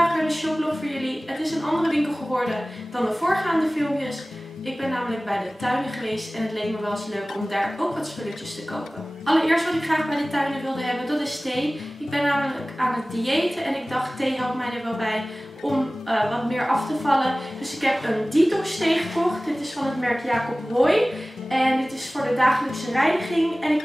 vandaag weer een shoplog voor jullie. Het is een andere winkel geworden dan de voorgaande filmpjes. Ik ben namelijk bij de tuinen geweest en het leek me wel eens leuk om daar ook wat spulletjes te kopen. Allereerst wat ik graag bij de tuinen wilde hebben, dat is thee. Ik ben namelijk aan het diëten en ik dacht thee helpt mij er wel bij om uh, wat meer af te vallen. Dus ik heb een detox thee gekocht. Dit is van het merk Jacob Roy. En dit is voor de dagelijkse reiniging. En ik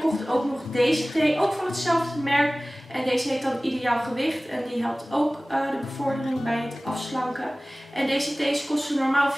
kocht ook nog deze thee, ook van hetzelfde merk. En deze heet dan Ideaal Gewicht en die helpt ook uh, de bevordering bij het afslanken. En deze thees kosten normaal 4,99.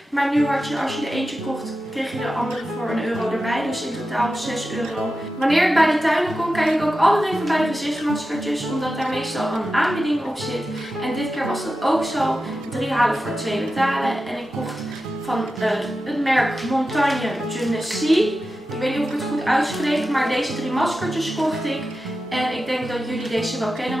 Maar nu had je, als je er eentje kocht, kreeg je de andere voor een euro erbij. Dus in totaal 6 euro. Wanneer ik bij de tuinen kom, kijk ik ook altijd even bij de gezichtsmaskertjes. Omdat daar meestal een aanbieding op zit. En dit keer was dat ook zo. Drie halen voor twee betalen. En ik kocht van uh, het merk Montagne Genesee. Ik weet niet of ik het goed uitspreek, maar deze drie maskertjes kocht ik. En ik denk dat jullie deze wel kennen,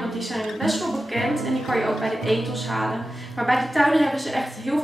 want die zijn best wel bekend. En die kan je ook bij de etels halen. Maar bij de tuinen hebben ze echt heel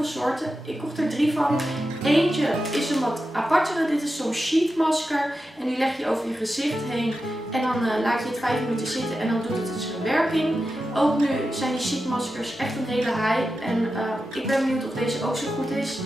Ik kocht er drie van. Eentje is een wat apartere. Dit is zo'n sheetmasker. En die leg je over je gezicht heen. En dan uh, laat je het vijf minuten zitten en dan doet het dus zijn werking. Ook nu zijn die sheetmaskers echt een hele high. En uh, ik ben benieuwd of deze ook zo goed is.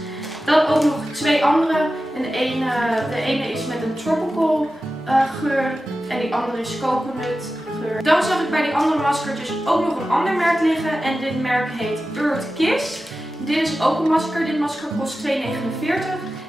Dan ook nog twee andere. En de ene, de ene is met een tropical uh, geur en die andere is coconut geur. Dan zag ik bij die andere maskertjes ook nog een ander merk liggen en dit merk heet Earth Kiss. Dit is ook een masker. Dit masker kost 2,49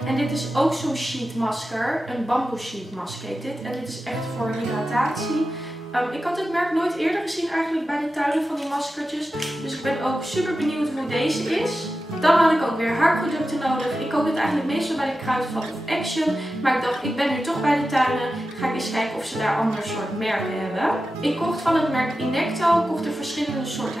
en dit is ook zo'n sheet masker. Een bamboe sheet mask heet dit. En dit is echt voor hydratatie. Um, ik had dit merk nooit eerder gezien eigenlijk bij de tuinen van die maskertjes. Dus ik ben ook super benieuwd hoe deze is. Dan had ik ook weer haarproducten nodig. Ik koop dit eigenlijk meestal bij de Kruidvat of Action. Maar ik dacht, ik ben nu toch bij de tuinen. Ga ik eens kijken of ze daar ander soort merken hebben. Ik kocht van het merk Inecto. Kocht er verschillende soorten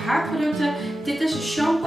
haarproducten. Dit is een shampoo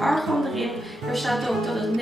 argan erin. Er staat ook dat het 90%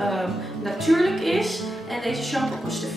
um, natuurlijk is. En deze shampoo kostte 4,99.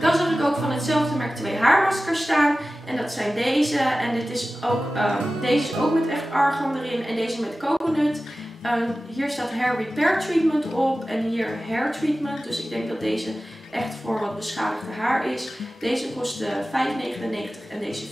Dan zag ik ook van hetzelfde merk twee haarmaskers staan. En dat zijn deze. En dit is ook, um, deze is ook met echt argan erin. En deze met coconut. Um, hier staat Hair Repair Treatment op. En hier Hair Treatment. Dus ik denk dat deze echt voor wat beschadigde haar is. Deze kostte 5,99 en deze 4,99.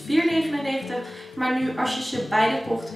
Maar nu als je ze beide kocht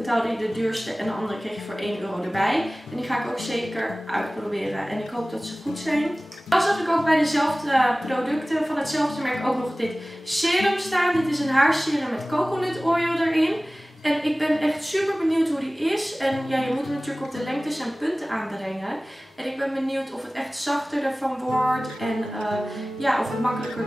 betaalde je de duurste en de andere kreeg je voor 1 euro erbij. En die ga ik ook zeker uitproberen en ik hoop dat ze goed zijn. Dan zag ik ook bij dezelfde producten van hetzelfde merk ook nog dit serum staan. Dit is een haarserum met coconut oil erin. En ik ben echt super benieuwd hoe die is. En ja, je moet hem natuurlijk op de lengtes en punten aanbrengen. En ik ben benieuwd of het echt zachter ervan wordt. En uh, ja, of het makkelijker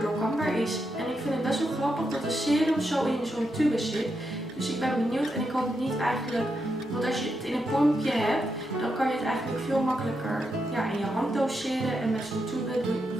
doorkambaar is. En ik vind het best wel grappig dat de serum zo in zo'n tube zit. Dus ik ben benieuwd en ik hoop het niet eigenlijk, want als je het in een pompje hebt, dan kan je het eigenlijk veel makkelijker ja, in je hand doseren. En met zo'n tube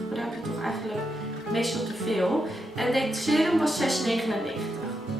gebruik je toch eigenlijk meestal te veel. En dit serum was 6,99.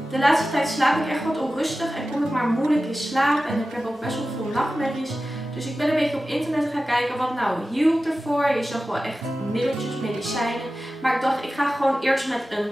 De laatste tijd slaap ik echt wat onrustig en kom ik maar moeilijk in slaap. En ik heb ook best wel veel nachtmerries. Dus ik ben een beetje op internet gaan kijken wat nou hielp ervoor. Je zag wel echt middeltjes, medicijnen. Maar ik dacht, ik ga gewoon eerst met een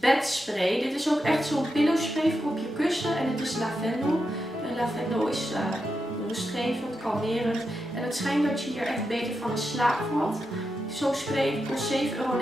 bedspray. Dit is ook echt zo'n pillowspray voor op je kussen. En dit is lavendel. En lavendel is uh, rustgevend, kalmerend. En het schijnt dat je hier echt beter van in slaap valt. Zo'n spray kost 7,99 euro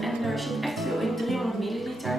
en er zit echt veel in, 300 milliliter.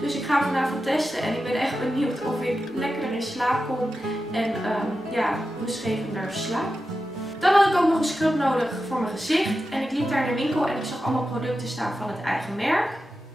Dus ik ga vanavond testen en ik ben echt benieuwd of ik lekkerder in slaap kom en um, ja, rustgevender slaap. Dan had ik ook nog een scrub nodig voor mijn gezicht en ik liep daar in de winkel en ik zag allemaal producten staan van het eigen merk.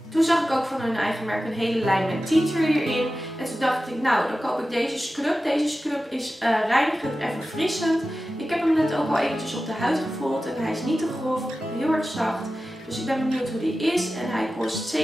Toen zag ik ook van hun eigen merk een hele lijn met tea tree erin. En toen dacht ik, nou, dan koop ik deze scrub. Deze scrub is uh, reinigend en verfrissend. Ik heb hem net ook al eventjes op de huid gevoeld en hij is niet te grof, heel erg zacht. Dus ik ben benieuwd hoe die is en hij kost 7,99.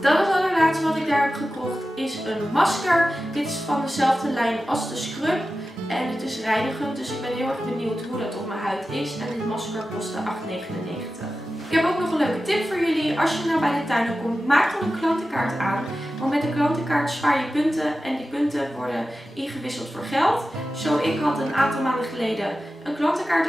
Dan het allerlaatste wat ik daar heb gekocht is een masker. Dit is van dezelfde lijn als de scrub. En het is reinigend, dus ik ben heel erg benieuwd hoe dat op mijn huid is. En dit masker kostte 8,99. Ik heb ook nog een leuke tip voor jullie. Als je nou bij de tuinen komt, maak dan een klantenkaart aan. Want met de klantenkaart spaar je punten en die punten worden ingewisseld voor geld. Zo, ik had een aantal maanden geleden een klantenkaart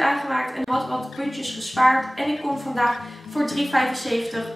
aangemaakt en had wat puntjes gespaard. En ik kon vandaag voor 3,75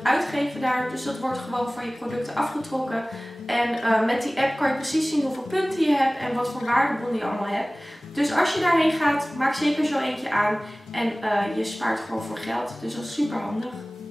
uitgeven daar. Dus dat wordt gewoon van je producten afgetrokken. En uh, met die app kan je precies zien hoeveel punten je hebt en wat voor waardebon je allemaal hebt. Dus als je daarheen gaat, maak zeker zo eentje aan. En uh, je spaart gewoon voor geld. Dus dat is super handig.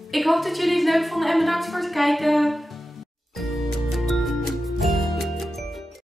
Ik hoop dat jullie het leuk vonden en bedankt voor het kijken.